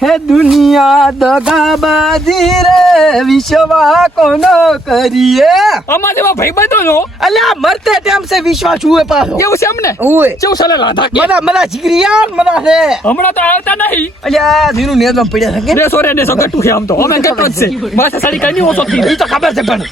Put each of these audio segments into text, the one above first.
હે દુનિયા દગાબાજી રે વિશ્વા કોનો કરીએ? અમાર જેવા ભાઈબંધો નો અલ્યા મરતે ટાઈમ સે વિશ્વાસ હુએ પાછો. કેવું છે એમને? હુએ કેવું સલે લાધા કે? મરા મરા જીગરી યાર હે હમણાં તો આવતા નહીં. અલ્યા ધીનું નેદમ પડ્યા છે કે? સોરે ને સો ગટુ છે આમ તો. અમે જ છે. બસ સાડી કઈ ઓછો થઈ ઈ તો ખબર છે પણ.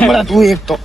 હમણા તું એક તો.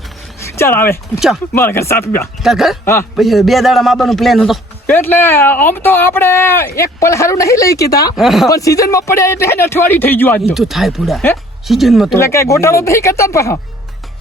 ચાલ આવે. ચા. મારા ઘર સાત રૂપિયા. તા કર હા. પછી બે દાડા માબાનો પ્લાન હતો. એટલે આમ તો આપણે એક પલ હારું નહીં લઈ કીધા પણ સીઝનમાં પડ્યા એટલે એને અઠવાડિયું થઈ ગયું આજ તો થાય પૂડા હે? સીઝનમાં તો એટલે કઈ ગોટાળો નહીં કરતા ને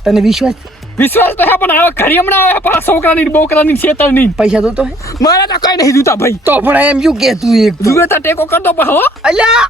તને વિશ્વાસ? વિશ્વાસ તો હે પણ હવે ઘરી હમણાં આવે પાછા છોકરાની બોકરાની છેતરની પૈસા તો તો મારા તો કઈ નહીં જોતા ભાઈ. તો પણ એમ શું કે તું એક? તો તો ટેકો કરતો પાછો હો. અલ્યા!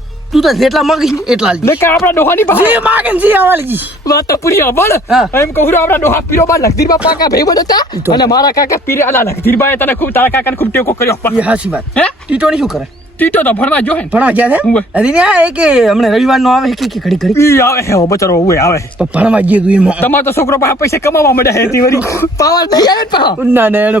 તું તો જેટલા માગી એટલા ને કે આપણા ડોહાની પાસે જે માંગે ને જે આવા લઈ વાત તો પૂરી હંભળ. એમ કહું આપણા ડોહા પીરો બા લખધીરબા પાકા ભાઈ ઈ હતા. અને મારા કાકા પીરાલા લખધીરબાએ તને ખૂબ તારા કાકાને ખૂબ ટેકો કર્યો. એ હાસી વાત. હે? ટીટોણી શું કરે? ટીટો તો ભણવા જો હે ભણવા ગયા છે. અરે ને આ કે હમણાં રવિવાર નો આવે કે ઘડી ઘડી ઈ આવે હે બચારો ઓવે આવે તો ભણવા ગયો તું એમાં. તમારો તો છોકરો પાસે પૈસા કમાવા મળ્યા હે તી વરી પાવર નહીં આવે ને ના ના એનો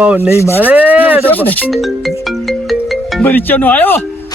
પાવર નહીં મારે એવું છે બરીચોનો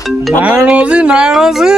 આયો નાણો છે નાણો છે.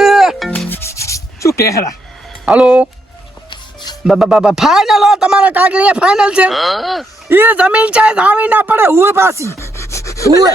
શું કે હલો? બાબા બાબા ફાઇનલ હો તમારા કાગળિયા ફાઇનલ છે. એ જમીન ચાહે ધાવી ના પડે હુએ પાસી હુએ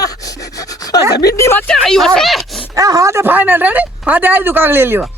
જમીનની વાત છે આવ્યું હશે? એ હા તે ફાઇનલ રેડી હા તે આવી દુકાન લઈ લેવા.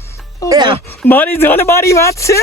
મારી જોને મારી વાત છે.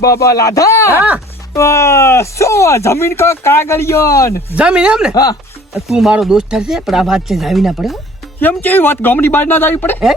બાબા લાધા. શું જમીન કાગળિયો કાગળિયન? જમીન એમ ને? હા. તું મારો દોસ્ત છે પણ આ વાત છે જાવી ના પડે. એમ કેવી વાત ગામની બહાર ના જાવી પડે? હે?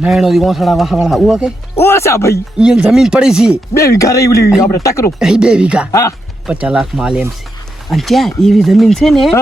નાયણો દી વાસણા વાહવાળા ઉવા કે? ઓછા ભાઈ. ઈયન જમીન પડી છે. બે વીઘા રહી ઓલી આપણે ટકરો. એ બે વીઘા. હા. પચાસ લાખ માલ એમ છે. અને ત્યાં એવી જમીન છે ને.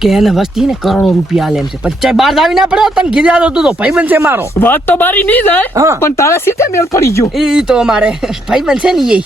કે એને વસ્તી ને કરોડો રૂપિયા આલે એમ છે. પચાસ બાર દાવી ના પડે તને કીધા તો ભાઈબંધ છે મારો. વાત તો મારી નહીં જાય. પણ તારા સીધે મેળ પડી ગયો. એ તો મારે ભાઈબંધ છે ને એ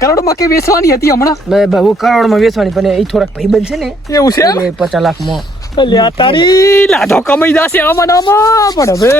કરોડમાં કે વેચવાની હતી હમણાં? બહુ કરોડમાં વેચવાની પણ એ થોડાક ભાઈબંધ છે ને એવું છે? પચાસ લાખમાં અલ્યા તારી લાધો કમાઈ જશે આમાં પણ હવે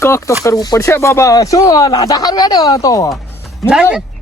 કક તો કરવું પડશે બાબા. શું આ લાધા હાર વેડે તો?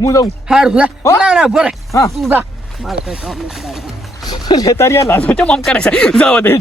હું જાઉં, હારું ના ના ભરે. હા. તું જા. લે તારી આ લાધો ચમ કરે છે? જાવ દે.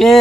કે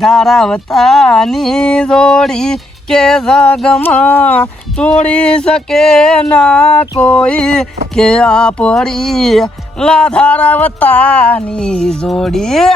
ધારાવતાની જોડી કે જગમાં તોડી શકે ના કોઈ કે આપડી લાધારા વતાની જોડી.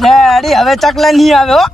ડેડી હવે ચકલા નહીં આવ્યો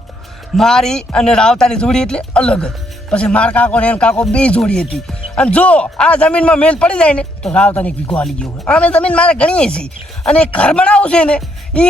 મારી અને રાવતાની જોડી એટલે અલગ જ. પછી માર કાકો ને એન કાકો બે જોડી હતી. અને જો, આ જમીનમાં મેલ પડી જાય ને, તો રાવતાની ભીગો આલી ગયો આમે જમીન મારે ગણીએ છીએ. અને ઘર બનાવવું છે ને એ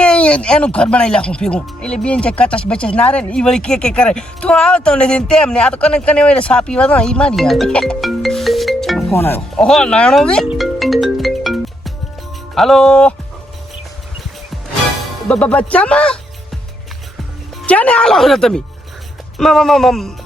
એનું ઘર બનાવી નાખું ભેગું. એટલે બેન છે કચાસ બચાસ ના રે ને એ વળી કે કે કરે. તું આવતો નથી ને તેમ ને આ તો કને કને હોય સાપી વાત એ મારી આવે ફોન આવ્યો. ઓહો નાણો બી હાલો બચ્ચામાં? ક્યાંને હાલો છો તમે? મ- મ- મ- મ-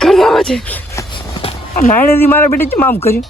કરવા છે. નાયણેથી મારા બેટી આમ કર્યું?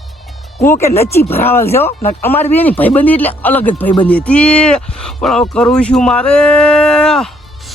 કો કે નચી ભરાવલ છે અમારી નક અમારી બેની ભાઈબંધી એટલે અલગ જ ભાઈબંધી હતી. પણ હવે કરવું શું મારે.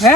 હે?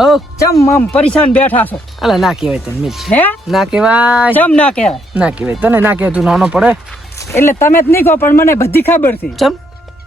ઓ ચમ આમ પરેશાન બેઠા છો? અલા ના કહેવાય તને મિત હે? ના કહેવાય. ચમ ના કહેવાય? ના કહેવાય. તને ના કહેવાય તું નાનો પડે. એટલે તમે જ નહીં કહો પણ મને બધી ખબર છે. ચમ?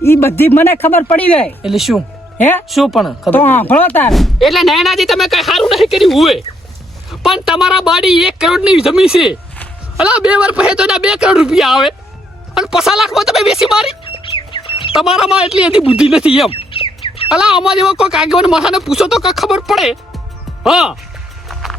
ઈ બધી મને ખબર પડી ગઈ. એટલે શું? હે? શું પણ તો સાંભળો તાર. એટલે નયનાજી તમે કઈ સારું નહીં કર્યું હોય પણ તમારા બાડી એક કરોડની જમીન છે. અલા બે વાર પહે તો એના બે કરોડ રૂપિયા આવે. અને પચાસ લાખમાં તમે બેસી મારી. તમારામાં એટલી એની બુદ્ધિ નથી એમ. અલા અમારે એવા કોઈ આગેવાન માથાને પૂછો તો કાંઈ ખબર પડે. હા.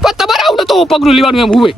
પણ તમારે આવું તો પગલું લેવાનું એમ હોય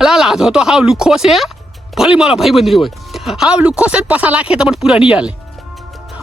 અલા, લાધો તો હાવ લુખો છે ભલે મારો ભાઈ બંધ હોય. હાવ લુખો છે પચાસ લાખે તમને પૂરા નહીં હાલે.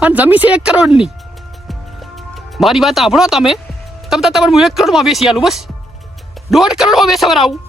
અને જમી છે એક કરોડની. મારી વાત સાંભળો તમે. તમે તમારે હું એક કરોડમાં બેસી આલું બસ. દોઢ કરોડમાં બેસવા આવું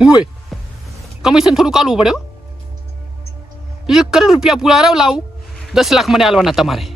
હું કમિશન થોડું કાલવું પડે. એક કરોડ રૂપિયા પૂરા રાવ લાવું. દસ લાખ મને આલવાના તમારે.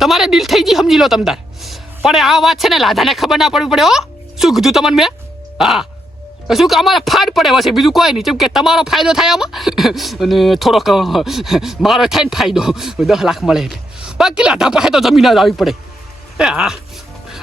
તમારે ડીલ થઈ ગઈ, સમજી લો તમ તાર. પણ આ વાત છે ને લાધાને ખબર ના પડવી પડે હો. શું કીધું તમને મેં? હા. શું કે અમારે ફાડ પડે હશે, બીજું કોઈ નહીં. કેમ કે તમારો ફાયદો થાય આમાં. અને થોડોક મારો થાય ને ફાયદો. દસ લાખ મળે એટલે. બાકી લાધા પાસે તો જમીન જ આવી પડે. એ હા.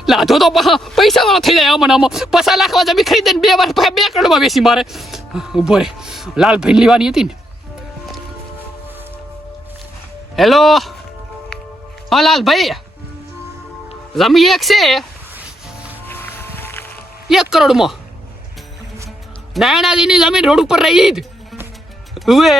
લાધો તો પૈસા વાળો થઈ જાય આમાં આમાં. પચાસ લાખમાં જમીન ખરીદે બે વર્ષ બે કરોડમાં બેસી મારે. ઊભો રે લાલભાઈ લેવાની હતી ને. હેલો હા લાલભાઈ જમી એક છે. એક કરોડમાં. નાયણાજીની જમીન રોડ ઉપર રહી જ. હવે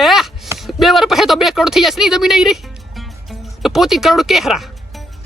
બે વાર પછી તો બે કરોડ થઈ જશે નહીં જમીન નહીં રહી. પોતી કરોડ કે હરા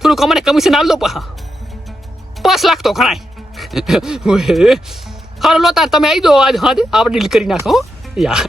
થોડુંક અમને કમિશન આલ દો પા પાંચ લાખ તો ખણાય હવે હાલો લો તાર તમે આવી દો આજ હા આપણે ડીલ કરી નાખો હો. યા.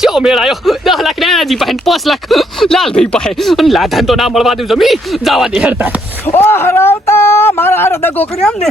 ચો મેળ આવ્યો દસ લાખ નાનાજી પાસે ને પાંચ લાખ. લાલભાઈ પાસે. અને લાધન તો ના મળવા દઉં જમી. જવા દે હેરતા ઓ હરાવતા મારા હારો દગો કર્યો એમ ને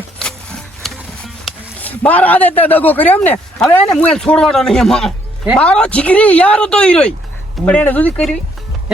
મારા હાથે તે દગો કર્યો એમ ને હવે એને હું એને છોડવાનો નહીં એમાં. મારો જીગરી યાર હતો ઈ રોઈ પણ એને સુધી કરી.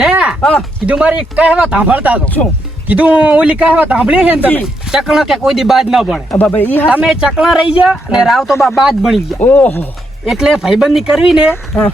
હે? હા કીધું મારી કહેવા સાંભળતા તો. શું? કીધું ઓલી કહેવત સાંભળી છે ને તમે? ચકલા કે કોઈ દી બાદ ન ભણે. બાબા ઈ તમે ચકલા રહી જા અને રાવ તો બા બાદ ભણી ગયા. ઓહો. એટલે ભાઈબંધી કરવી ને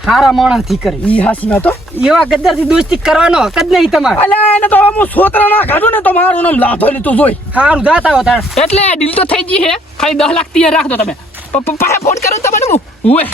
સારા માણસથી કરી ઈ હાસી માં તો? એવા ગદ્દરથી દોસ્તી કરવાનો હક જ નહીં તમારે. અલે એને તો હું સોતરા ના કાઢું ને તો મારું નામ લાધો લીધું જોઈ. સારું જાતા હો તાર એટલે ડીલ તો થઈ ગઈ હે ખાલી દસ લાખ તૈયાર રાખજો તમે. પ- પ- ફોન કરું તમને હું. ઉએ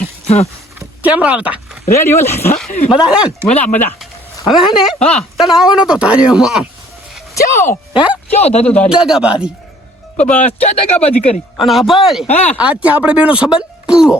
કેમ આવતા રેડી ઓલા? મજા મજા મજા. હવે હે ને? હા. તને આવવાનો તો તારી હું ચો! હે? ચો થતું તારી દગાબાજી. બસ ચો દગાબાજી કરી. અને આ ભાઈ હા. આજથી આપણે બેનો સંબંધ પૂરો.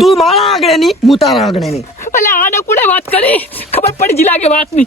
તું મારા આગળની હું તારા આગળની એટલે આને કોને વાત કરી? ખબર પડી જી લાગે વાતની.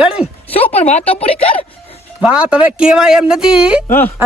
રેડી? શું પણ વાત તો પૂરી કર. વાત હવે કેવાય એમ નથી.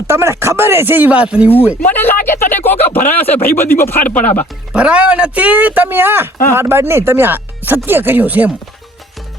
તમને ખબર છે એ વાતની હોય મને લાગે તને કોકા ભરાયો છે ભાઈ બધીમાં ફાડ પડાબા ભરાયો નથી તમે આ. હાર બાડ નહીં તમે આ સત્ય કર્યું છે એમ.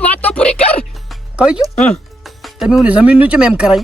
વાત તો પૂરી કર. કહી ગયું તમે ઓલી જમીન ચેમ એમ કરાય?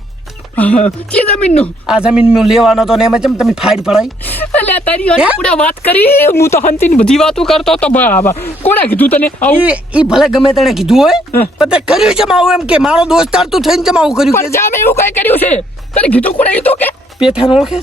કે જમીનનું? આ જમીન લેવાનો તો ને એમ ચેમ તમે ફાઇટ પડાય એટલે તારી હે? વાત કરી? હું તો હંતીન બધી વાતો કરતો તો બરાબર કોણે કીધું તને આવું? ઈ ઈ ભલે ગમે તને કીધું હોય પણ તે કર્યું છે આવું એમ કે? મારો દોસ્તાર તું થઈને ચમ આવું કર્યું પણ જામે એવું કઈ કર્યું છે? તને કીધું કોણે કીધું કે? પેથાને ઓળખે?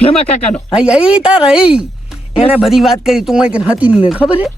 ભીમા કાકાનો. આઈ આઈ તાર આઈ એને બધી વાત કરી તું હોય કે હતી ને ખબર છે?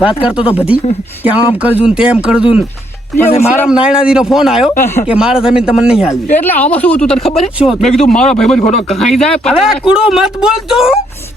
વાત કરતો તો બધી. કે આમ કરજું તેમ કરજું. પછી? મારા નાયણાદી નો ફોન આવ્યો કે મારા જમીન તમને નહીં હાલવી એટલે આમાં શું હતું તને ખબર છે? મેં કીધું મારો ભાઈબંધ ખોટો કહાઈ જાય પચાસ કુડો મત બોલ તું.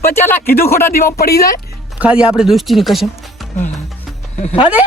પચાસ લાખ કીધું ખોટા દીવા પડી જાય. ખાલી આપણે દોસ્તીની કસમ. અરે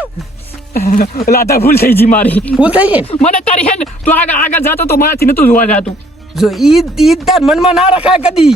લાતા ભૂલ થઈ જી મારી. ભૂલ થઈ ગઈ? મને તારી હે તું આગળ આગળ જાતો તો મારાથી નતું જોવા જાતું. જો ઈ ઈ તાર મનમાં ના રખાય કદી.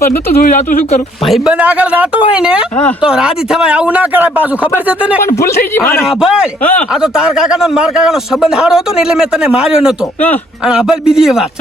પણ નતો જોઈ જાતું શું કરું? ભાઈબંધ આગળ જાતો હોય ને તો રાજી થવાય આવું ના કરાય પાછું ખબર છે તને? પણ ભૂલ થઈ ગઈ મારી. આ ભાઈ હા. આ તો તાર કાકાનો માર કાકાનો સંબંધ હારો હતો ને એટલે મેં તને માર્યો નતો. અને આભાઈ બીજી વાત.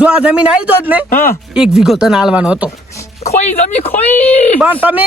જો આ જમીન આવી જ ને એક વીઘો તને હાલવાનો હતો. ખોઈ જમી ખોઈ. પણ તમે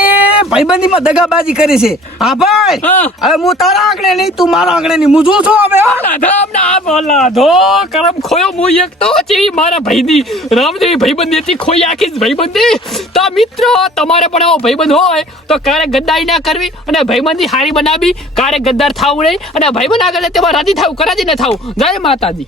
ભાઈબંધીમાં દગાબાજી કરી છે. હા ભાઈ. હવે હું તારા આંગણે નહીં તું મારા આંગણે નહીં. હું જોઉં છું હવે હા? રાધામ બોલા ધો. કરમ ખોયો હું એક તો જેવી મારા ભાઈની રામદેવી ભાઈબંધી હતી ખોઈ આખી જ ભાઈબંધી. તો મિત્રો તમારે પણ આવો ભાઈબંધ હોય તો કારે ગદ્દારી ના કરવી અને ભાઈબંધી હારી બનાવી કારે ગદ્દાર થવું નહીં. અને ભાઈબંધ આગળ તેમાં રાજી થવું કરાજી ન થવું. જય માતાજી.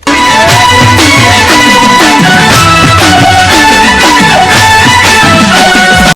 Thank you.